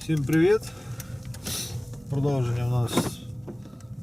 Всім привіт! Продовження у нас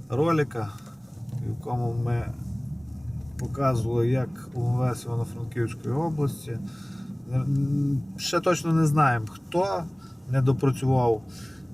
ролика, в якому ми показували, як УМВС Івано-Франківської області. Ще точно не знаємо, хто не допрацював,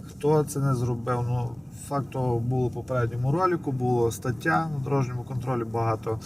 хто це не зробив. Ну, факт того було в попередньому ролику, була стаття на дорожньому контролі багато.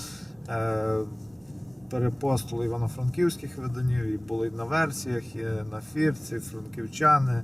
Перепостили івано-франківських виданів, і були на версіях, і на фірці, франківчани,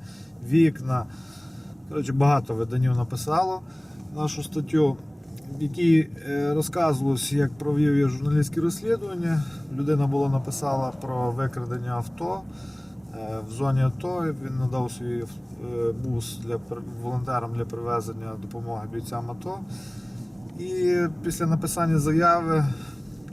вікна. Коротше, багато виданів написало нашу статтю, в якій е, розказувалось, як провів я журналістське розслідування. Людина була написала про викрадення авто е, в зоні АТО. Він надав свій е, бус для волонтерам для привезення допомоги бійцям АТО. І після написання заяви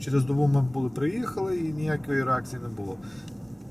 через добу ми були приїхали і ніякої реакції не було.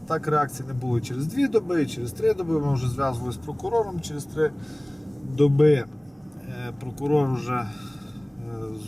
Так реакції не було через дві доби, через три доби. Ми вже зв'язувалися з прокурором через три доби. Е, Прокурор вже е,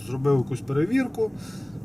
зробив якусь перевірку.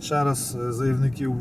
Ще раз е, заявників,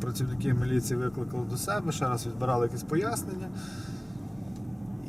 працівники міліції викликали до себе, ще раз відбирали якісь пояснення.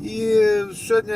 І сьогодні,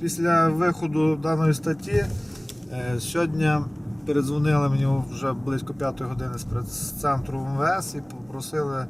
після виходу даної статті, сьогодні передзвонили мені вже близько п'ятої години з прес-центру МВС і попросили,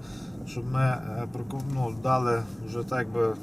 щоб ми е, ну, дали вже так би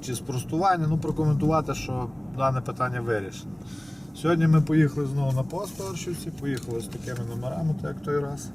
чи спростування, ну прокоментувати, що дане питання вирішено. Сьогодні ми поїхали знову на пост поїхали з такими номерами, так як той раз.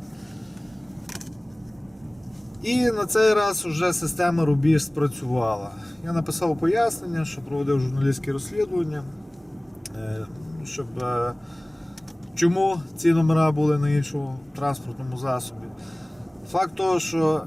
І на цей раз вже система Рубіж спрацювала. Я написав пояснення, що проводив журналістське розслідування, е, щоб е, чому ці номера були на іншому транспортному засобі. Факт того, що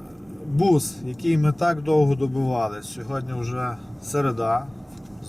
бус, який ми так довго добивали, сьогодні вже середа.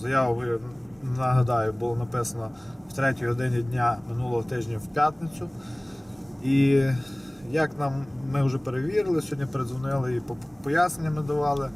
Заяву ви нагадаю, було написано в 3 годині дня минулого тижня в п'ятницю. І як нам ми вже перевірили, сьогодні передзвонили і по- пояснення ми давали.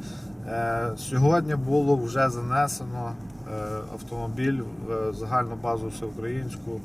Е, Сьогодні було вже занесено е, автомобіль в е, загальну базу всеукраїнську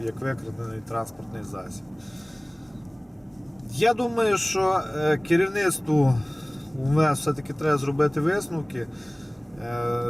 як викрадений транспортний засіб. Я думаю, що е, керівництву УМВС все-таки треба зробити висновки. Е,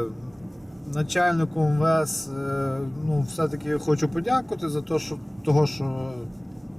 Начальнику МВС е, ну, все-таки хочу подякувати за те, що, того, що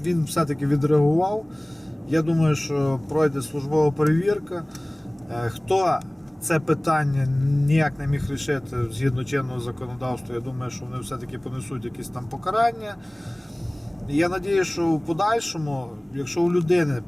він все-таки відреагував. Я думаю, що пройде службова перевірка. Е, Хто це питання ніяк не міг рішити згідно чинного законодавства, я думаю, що вони все-таки понесуть якісь там покарання. Я сподіваюся, що в подальшому, якщо у людини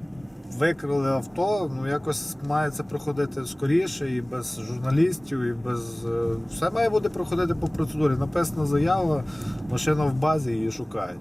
викрили авто, ну якось має це проходити скоріше і без журналістів, і без. е, Все має бути проходити по процедурі. Написана заява, машина в базі її шукають,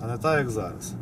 а не так, як зараз.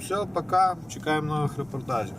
Все, пока, чекаємо нових репортажів.